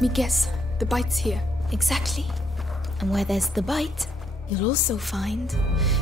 Let me guess. The bite's here. Exactly. And where there's the bite, you'll also find.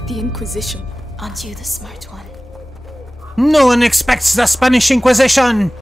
The Inquisition. Aren't you the smart one? No one expects the Spanish Inquisition!